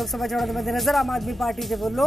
ਲੋਕ ਚੋਣਾਂ ਦੇ ਮੱਦੇਨਜ਼ਰ ਆਮ ਆਦਮੀ ਪਾਰਟੀ ਦੇ ਵੱਲੋਂ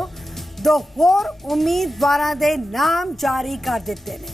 ਦੋ ਹੋਰ ਉਮੀਦਵਾਰਾਂ ਦੇ ਨਾਮ ਜਾਰੀ ਕਰ ਦਿੱਤੇ ਨੇ।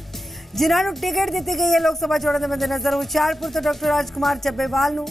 ਜਿਨ੍ਹਾਂ ਨੂੰ ਟਿਕਟ ਦਿੱਤੀ ਗਈ ਹੈ ਲੋਕ ਸਭਾ ਚੋਣਾਂ ਦੇ ਮੱਦੇਨਜ਼ਰ ਹੁਸ਼ਿਆਰਪੁਰ ਤੋਂ ਡਾਕਟਰ ਰਾਜਕੁਮਾਰ ਚੱਬੇਵਾਲ ਨੂੰ।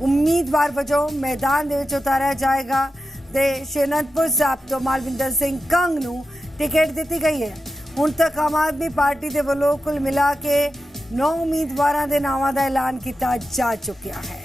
ਉਮੀਦਵਾਰ ਵਜੋਂ ਮੈਦਾਨ ਦੇ ਵਿੱਚ ਉਤਾਰਿਆ ਜਾਏਗਾ ਤੇ ਸ਼ੇਨਤਪੁਰ ਸਾਹਿਬ ਤੋਂ ਮਾਲਵਿੰਦਰ ਸਿੰਘ ਕੰਗ ਨੂੰ ਟਿਕਟ ਦਿੱਤੀ ਗਈ ਹੈ। ਹੁਣ ਤੱਕ ਆਮ ਆਦਮੀ ਪਾਰਟੀ ਦੇ ਵੱਲੋਂ ਕੁੱਲ ਮਿਲਾ ਕੇ 9 ਉਮੀਦਵਾਰਾਂ ਦੇ ਨਾਵਾਂ ਦਾ ਐਲਾਨ ਕੀਤਾ ਜਾ ਚੁੱਕਿਆ ਹੈ।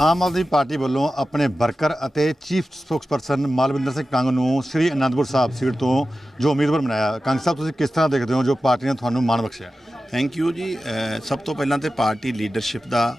ਆਮ ਆਦਮੀ ਪਾਰਟੀ ਵੱਲੋਂ ਆਪਣੇ ਵਰਕਰ ਅਤੇ ਚੀਫ ਸਪੋਕਸਪਰਸਨ ਮਾਲਵਿੰਦਰ ਸਿੰਘ ਕੰਗ ਨੂੰ ਸ੍ਰੀ ਅਨੰਦਪੁਰ ਸਾਹਿਬ ਸੀਟ ਤੋਂ ਜੋ ਉਮੀਦਵਾਰ ਬਣਾਇਆ, ਕੰਗ ਸਾਹਿਬ, ਤੁਸੀਂ ਕਿਸ ਤਰ੍ਹਾਂ ਦੇਖਦੇ ਹੋ ਜੋ ਪਾਰਟੀ ਨੇ ਤੁਹਾਨੂੰ ਮਾਣ ਬਖਸ਼ਿਆ? ਥੈਂਕ ਯੂ ਜੀ। ਸਭ ਤੋਂ ਪਹਿਲਾਂ ਤੇ ਪਾਰਟੀ ਲੀਡਰਸ਼ਿਪ ਦਾ,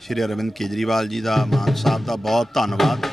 ਸ਼੍ਰੀ ਅਰਵਿੰਦ ਕੇਜਰੀਵਾਲ ਜੀ ਦਾ, ਮਾਨ ਸਾਹਿਬ ਦਾ ਬਹੁਤ ਧੰਨਵਾਦ।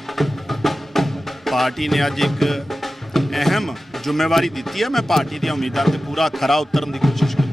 ਪਾਰਟੀ ਨੇ ਅੱਜ ਇੱਕ ਅਹਿਮ ਜ਼ਿੰਮੇਵਾਰੀ ਦਿੱਤੀ ਹੈ। ਮੈਂ ਪਾਰਟੀ ਦੀਆਂ ਉਮੀਦਾਂ ਤੇ ਪੂਰਾ ਖਰਾ ਉਤਰਨ ਦੀ ਕੋਸ਼ਿਸ਼ ਕਰਾਂਗਾ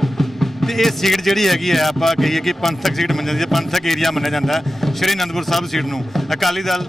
ਤੇ ਇਹ ਸੀਟ ਜਿਹੜੀ ਹੈਗੀ ਹੈ ਆਪਾਂ ਕਹੀਏ ਕਿ ਪੰਥਕ ਸੀਟ ਮੰਨਿਆ ਜਾਂਦੀ ਹੈ, ਪੰਥਕ ਏਰੀਆ ਮੰਨਿਆ ਜਾਂਦਾ ਹੈ, ਸ੍ਰੀ ਅਨੰਦਪੁਰ ਸਾਹਿਬ ਸੀਟ ਨੂੰ। ਅਕਾਲੀ ਦਲ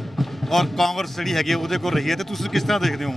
ਔਰ ਕਾਂਗਰਸ ਜਿਹੜੀ ਹੈਗੀ ਹੈ ਉਹਦੇ ਕੋਲ ਰਹੀ ਹੈ, ਤੇ ਤੁਸੀਂ ਕਿਸ ਤਰ੍ਹਾਂ ਦੇਖਦੇ ਹੋ?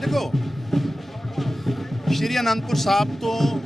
ਦੇਖੋ, ਸ਼੍ਰੀ ਅਨੰਦਪੁਰ ਸਾਹਿਬ ਤੋਂ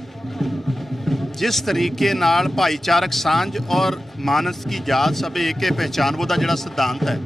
ਜਿਸ ਤਰੀਕੇ ਨਾਲ ਭਾਈਚਾਰਕ ਸਾਂਝ ਔਰ ਮਾਨਸ ਕੀ ਜਾਤ ਸਭ ਏਕੇ ਪਹਿਚਾਨਵੋ ਦਾ ਜਿਹੜਾ ਸਿਧਾਂਤ ਹੈ,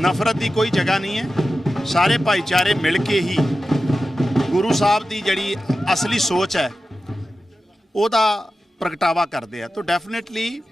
ਨਫ਼ਰਤ ਦੀ ਕੋਈ ਜਗ੍ਹਾ ਨਹੀਂ ਹੈ। ਸਾਰੇ ਭਾਈਚਾਰੇ ਮਿਲ ਕੇ ਹੀ ਗੁਰੂ ਸਾਹਿਬ ਦੀ ਜਿਹੜੀ ਅਸਲੀ ਸੋਚ ਹੈ ਉਹਦਾ ਪ੍ਰਗਟਾਵਾ ਕਰਦੇ ਆ। ਤਾਂ ਡੈਫੀਨਿਟਲੀ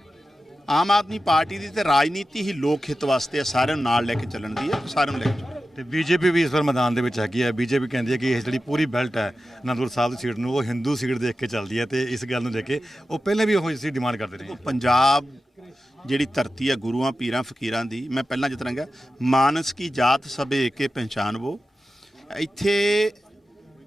ਆਮ ਆਦਮੀ ਪਾਰਟੀ ਦੀ ਤੇ ਰਾਜਨੀਤੀ ਹੀ ਲੋਕ ਹਿੱਤ ਵਾਸਤੇ ਹੈ ਸਾਰਿਆਂ ਨੂੰ ਨਾਲ ਲੈ ਕੇ ਚੱਲਣ ਦੀ ਹੈ ਸਾਰਿਆਂ ਨੂੰ ਲੈ ਕੇ ਚੱਲੋ। ਤੇ ਬੀਜੇਪੀ ਵੀ ਇਸ ਵਾਰ ਮੈਦਾਨ ਦੇ ਵਿੱਚ ਹੈਗੀ ਹੈ ਬੀਜੇਪੀ ਕਹਿੰਦੀ ਹੈ ਕਿ ਇਹ ਜਿਹੜੀ ਪੂਰੀ ਬੈਲਟ ਹੈ ਅਨੰਦਪੁਰ ਸਾਹਿਬ ਦੀ ਸੀਟ ਨੂੰ ਉਹ ਹਿੰਦੂ ਸੀਟ ਦੇਖ ਕੇ ਚੱਲਦੀ ਹੈ ਤੇ ਇਸ ਗੱਲ ਨੂੰ ਦੇਖ ਕੇ ਉਹ ਪਹਿਲਾਂ ਵੀ ਉਹ ਸੀ ਡਿਮਾਂਡ ਕਰਦੇ ਰਹੇ ਪੰਜਾਬ ਜਿਹੜੀ ਧਰਤੀ ਹੈ ਗੁਰੂਆਂ ਪੀਰਾਂ ਫਕੀਰਾਂ ਦੀ ਮੈਂ ਪਹਿਲਾਂ ਜਿਸ ਤਰ੍ਹਾਂ ਕਿਹਾ ਮਾਨਸ ਕੀ ਜਾਤ ਸਭੇ ਏਕੇ ਪਹਿਚਾਨਵੋ ਇੱਥੇ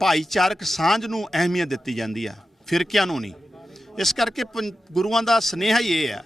ਭਾਈਚਾਰਕ ਸਾਂਝ ਨੂੰ ਅਹਿਮੀਅਤ ਦਿੱਤੀ ਜਾਂਦੀ ਆ। ਫਿਰਕਿਆਂ ਨੂੰ ਨਹੀਂ। ਇਸ ਕਰਕੇ ਗੁਰੂਆਂ ਦਾ ਸਨੇਹਾ ਹੀ ਇਹ ਹੈ।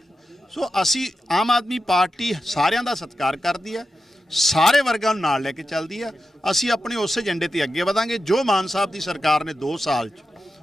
ਸੋ ਅਸੀਂ ਆਮ ਆਦਮੀ ਪਾਰਟੀ ਸਾਰਿਆਂ ਦਾ ਸਤਿਕਾਰ ਕਰਦੀ ਹੈ। ਸਾਰੇ ਵਰਗਾਂ ਨੂੰ ਨਾਲ ਲੈ ਕੇ ਚੱਲਦੀ ਹੈ। ਅਸੀਂ ਆਪਣੇ ਉਸ ਏਜੰਡੇ ਤੇ ਅੱਗੇ ਵਧਾਂਗੇ। ਜੋ ਮਾਨ ਸਾਹਿਬ ਦੀ ਸਰਕਾਰ ਨੇ 2 ਸਾਲ 'ਚ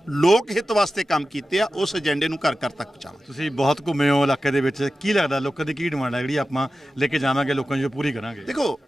ਲੋਕ ਹਿੱਤ ਵਾਸਤੇ ਕੰਮ ਕੀਤੇ ਆ ਉਸ ਏਜੰਡੇ ਨੂੰ ਘਰ ਘਰ ਤੱਕ ਪਹੁੰਚਾਵਾਂਗੇ। ਤੁਸੀਂ ਬਹੁਤ ਘੁੰਮੇ ਹੋ ਇਲਾਕੇ ਦੇ ਵਿੱਚ। ਕੀ ਲੱਗਦਾ ਲੋਕਾਂ ਦੀ ਕੀ ਡਿਮਾਂਡ ਹੈ ਜਿਹੜੀ ਆਪਾਂ ਲੈ ਕੇ ਜਾਵਾਂਗੇ ਲੋਕਾਂ ਦੀ ਜੋ ਪੂਰੀ ਕਰਾਂਗੇ? ਦੇਖੋ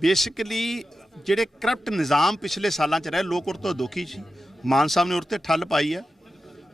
ਬੇਸਿਕਲੀ ਜਿਹੜੇ ਕਰਪਟ ਨਿਜ਼ਾਮ ਪਿਛਲੇ ਸਾਲਾਂ 'ਚ ਰਹੇ ਲੋਕ ਉਹ ਤੋਂ ਦੁਖੀ ਸੀ। ਮਾਨ ਸਾਹਿਬ ਨੇ ਉਹ ਤੇ ਠੱਲ ਪਾਈ ਹੈ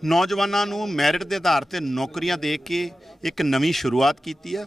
ਨੌਜਵਾਨਾਂ ਨੂੰ ਮੈਰਿਟ ਦੇ ਆਧਾਰ ਤੇ ਨੌਕਰੀਆਂ ਦੇ ਕੇ ਇੱਕ ਨਵੀਂ ਸ਼ੁਰੂਆਤ ਕੀਤੀ ਹੈ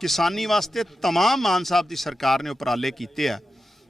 ਕਿਸਾਨੀ ਵਾਸਤੇ तमाम ਮਾਨ ਸਾਹਿਬ ਦੀ ਸਰਕਾਰ ਨੇ ਉਪਰਾਲੇ ਕੀਤੇ ਆ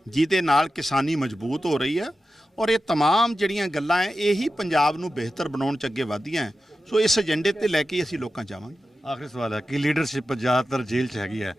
ਜਿਹਦੇ ਨਾਲ ਕਿਸਾਨੀ ਮਜ਼ਬੂਤ ਹੋ ਰਹੀ ਹੈ ਔਰ ਇਹ तमाम ਜਿਹੜੀਆਂ ਗੱਲਾਂ ਹੈ ਇਹੀ ਪੰਜਾਬ ਨੂੰ ਬਿਹਤਰ ਬਣਾਉਣ 'ਚ ਅੱਗੇ ਵਧੀਆਂ ਹੈ ਸੋ ਇਸ ਏਜੰਡੇ ਤੇ ਲੈ ਕੇ ਅਸੀਂ ਲੋਕਾਂ 'ਚ ਜਾਵਾਂਗੇ ਆਖਰੀ ਸਵਾਲ ਹੈ ਕਿ ਲੀਡਰਸ਼ਿਪ ਜ਼ਿਆਦਾਤਰ ਜੇਲ੍ਹ 'ਚ ਹੈਗੀ ਹੈ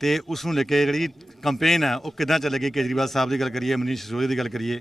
ਤੇ ਉਸ ਨੂੰ ਲੈ ਕੇ ਜਿਹੜੀ ਕੰਪੇਨ ਹੈ ਉਹ ਕਿੱਦਾਂ ਚੱਲੇਗੀ ਕੇਜਰੀਵਾਲ ਸਾਹਿਬ ਦੀ ਗੱਲ ਕਰੀਏ ਮਨੀਸ਼ ਸਿਸੋਦੀਆ ਦੀ ਗੱਲ ਕਰੀਏ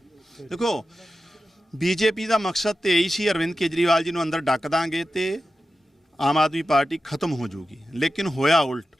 ਦੇਖੋ ਬੀਜੇਪੀ ਦਾ ਮਕਸਦ ਤੇ ਇਹੀ ਸੀ, ਅਰਵਿੰਦ ਕੇਜਰੀਵਾਲ ਜੀ ਨੂੰ ਅੰਦਰ ਡੱਕ ਦਾਂਗੇ ਤੇ ਆਮ ਆਦਮੀ ਪਾਰਟੀ ਖਤਮ ਹੋ ਜਾਊਗੀ। ਲੇਕਿਨ ਹੋਇਆ ਉਲਟ।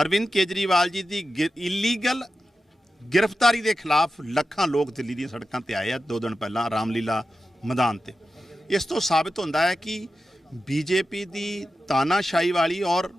ਅਰਵਿੰਦ ਕੇਜਰੀਵਾਲ ਜੀ ਦੀ ਇਲੀਗਲ ਗ੍ਰਿਫਤਾਰੀ ਦੇ ਖਿਲਾਫ ਲੱਖਾਂ ਲੋਕ ਦਿੱਲੀ ਦੀਆਂ ਸੜਕਾਂ ਤੇ ਆਏ ਆ, ਦੋ ਦਿਨ ਪਹਿਲਾਂ ਰਾਮਲੀਲਾ ਮੈਦਾਨ ਤੇ। ਇਸ ਤੋਂ ਸਾਬਤ ਹੁੰਦਾ ਹੈ ਕਿ ਬੀਜੇਪੀ ਦੀ ਤਾਨਾਸ਼ਾਹੀ ਵਾਲੀ ਔਰ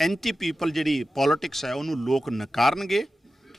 ਐਂਟੀ ਪੀਪਲ ਜਿਹੜੀ ਪੋਲਿਟਿਕਸ ਹੈ, ਉਹਨੂੰ ਲੋਕ ਨਕਾਰਨਗੇ।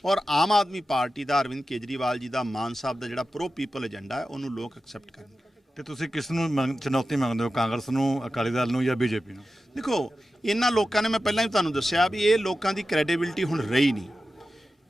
ਔਰ ਆਮ ਆਦਮੀ ਪਾਰਟੀ ਦਾ ਅਰਵਿੰਦ ਕੇਜਰੀਵਾਲ ਜੀ ਦਾ ਮਾਨ ਸਾਹਿਬ ਦਾ ਜਿਹੜਾ ਪ੍ਰੋ ਪੀਪਲ ਏਜੰਡਾ ਹੈ ਉਹਨੂੰ ਲੋਕ ਐਕਸੈਪਟ ਕਰਨਗੇ ਤੇ ਤੁਸੀਂ ਕਿਸ ਨੂੰ ਚੁਣੌਤੀ ਮੰਗਦੇ ਹੋ ਕਾਂਗਰਸ ਨੂੰ ਅਕਾਲੀ ਦਲ ਨੂੰ ਜਾਂ ਬੀਜੇਪੀ ਨੂੰ? ਦੇਖੋ ਇਹਨਾਂ ਲੋਕਾਂ ਨੇ ਮੈਂ ਪਹਿਲਾਂ ਹੀ ਤੁਹਾਨੂੰ ਦੱਸਿਆ ਵੀ ਇਹ ਲੋਕਾਂ ਦੀ ਕ੍ਰੈਡੀਬਿਲਿਟੀ ਹੁਣ ਰਹੀ ਨਹੀਂ।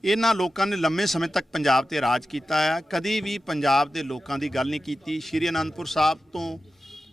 ਇਹਨਾਂ ਲੋਕਾਂ ਨੇ ਲੰਮੇ ਸਮੇਂ ਤੱਕ ਪੰਜਾਬ ਤੇ ਰਾਜ ਕੀਤਾ ਹੈ ਕਦੀ ਵੀ ਪੰਜਾਬ ਦੇ ਲੋਕਾਂ ਦੀ ਗੱਲ ਨਹੀਂ ਕੀਤੀ। ਸ਼੍ਰੀ ਅਨੰਦਪੁਰ ਸਾਹਿਬ ਤੋਂ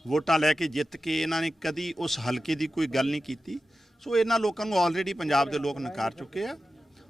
ਵੋਟਾਂ ਲੈ ਕੇ ਜਿੱਤ ਕੇ ਇਹਨਾਂ ਨੇ ਕਦੀ ਉਸ ਹਲਕੇ ਦੀ ਕੋਈ ਗੱਲ ਨਹੀਂ ਕੀਤੀ। ਸੋ ਇਹਨਾਂ ਲੋਕਾਂ ਨੂੰ ਆਲਰੇਡੀ ਪੰਜਾਬ ਦੇ ਲੋਕ ਨਕਾਰ ਚੁੱਕੇ ਆ।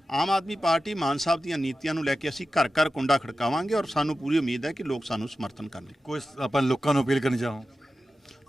ਆਮ ਆਦਮੀ ਪਾਰਟੀ ਮਾਨ ਸਾਹਿਬ ਦੀਆਂ ਨੀਤੀਆਂ ਨੂੰ ਲੈ ਕੇ ਅਸੀਂ ਘਰ ਘਰ ਕੁੰਡਾ ਖੜਕਾਵਾਂਗੇ ਔਰ ਸਾਨੂੰ ਪੂਰੀ ਉਮੀਦ ਹੈ ਕਿ ਲੋਕ ਸਾਨੂੰ ਸਮਰਥਨ ਕਰਨਗੇ। ਕੋਈ ਆਪਾਂ ਲੋਕਾਂ ਨੂੰ ਅਪੀਲ ਕਰਨੀ ਚਾਹੋ?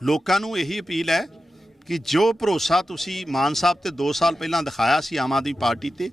ਲੋਕਾਂ ਨੂੰ ਇਹੀ ਅਪੀਲ ਹੈ ਕਿ ਜੋ ਭਰੋਸਾ ਤੁਸੀਂ ਮਾਨ ਸਾਹਿਬ ਤੇ 2 ਸਾਲ ਪਹਿਲਾਂ ਦਿਖਾਇਆ ਸੀ ਆਮ ਆਦਮੀ ਪਾਰਟੀ ਤੇ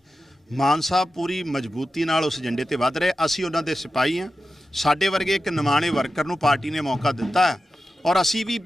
ਮਾਨ ਸਾਹਿਬ ਪੂਰੀ ਮਜ਼ਬੂਤੀ ਨਾਲ ਉਸ ਏਜੰਡੇ ਤੇ ਵੱਧ ਰਹੇ। ਅਸੀਂ ਉਹਨਾਂ ਦੇ ਸਿਪਾਹੀ ਹਾਂ। ਸਾਡੇ ਵਰਗੇ ਇੱਕ ਨਿਮਾਣੇ ਵਰਕਰ ਨੂੰ ਪਾਰਟੀ ਨੇ ਮੌਕਾ ਦਿੱਤਾ ਔਰ ਅਸੀਂ ਵੀ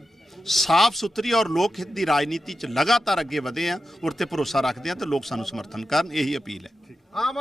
ਸਾਫ਼ ਸੁਥਰੀ ਔਰ ਲੋਕ ਹਿੱਤ ਦੀ ਰਾਜਨੀਤੀ 'ਚ ਲਗਾਤਾਰ ਅੱਗੇ ਵਧੇ ਹਾਂ ਔਰ ਤੇ ਭਰੋਸਾ ਰੱਖਦੇ ਹਾਂ ਤੇ ਲੋਕ ਸਾਨੂੰ ਸਮਰਥਨ ਕਰਨ ਇਹੀ ਅਪੀਲ ਹੈ।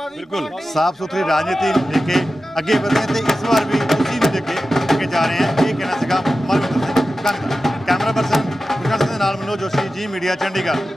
ਬਿਲਕੁਲ। ਸਾਫ਼ ਸੁਥਰੀ ਰਾਜਨੀਤੀ ਨੂੰ ਲੈ ਕੇ ਅੱਗੇ ਵਧੇ ਤੇ ਇਸ ਵਾਰ ਵੀ ਉਸੇ ਨੂੰ ਲੈ ਕੇ ਅੱਗੇ ਜਾ ਰਹੇ ਹਾਂ ਇਹ ਕਹਿਣਾ ਸੀਗਾ ਮਨਵਿੰਦਰ ਸਿੰਘ। ਕੰਗ ਕੈਮਰਾ ਪਰਸਨ ਗੁਰਜੰਟ ਸਿੰਘ ਦੇ ਨਾਲ ਮਨੋਜ ਜੋਸ਼ੀ ਜੀ ਮੀਡੀਆ ਚੰਡੀਗੜ੍ਹ।